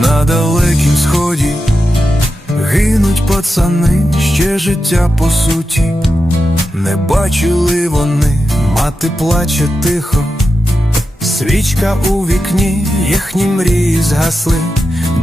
На далекім сході гинуть пацани, ще життя по суті. Не бачили вони, мати плаче тихо. Свічка у вікні, їхні мрії згасли,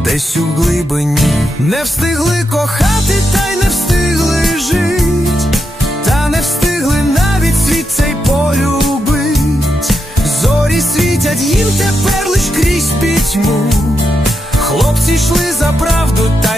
десь у глибині. Не встигли кохати, та й не встигли жить, та не встигли навіть світ цей полюбить. Зорі світять їм тепер лиш крізь пітьму.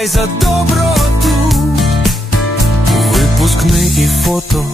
Йшли за доброту. випускни і фото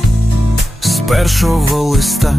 з першого листа,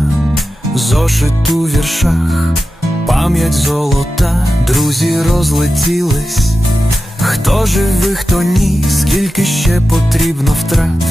зошит у віршах, пам'ять золота, друзі розлетілись. Хто живий, хто ні, скільки ще потрібно втрат